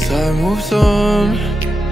time moves on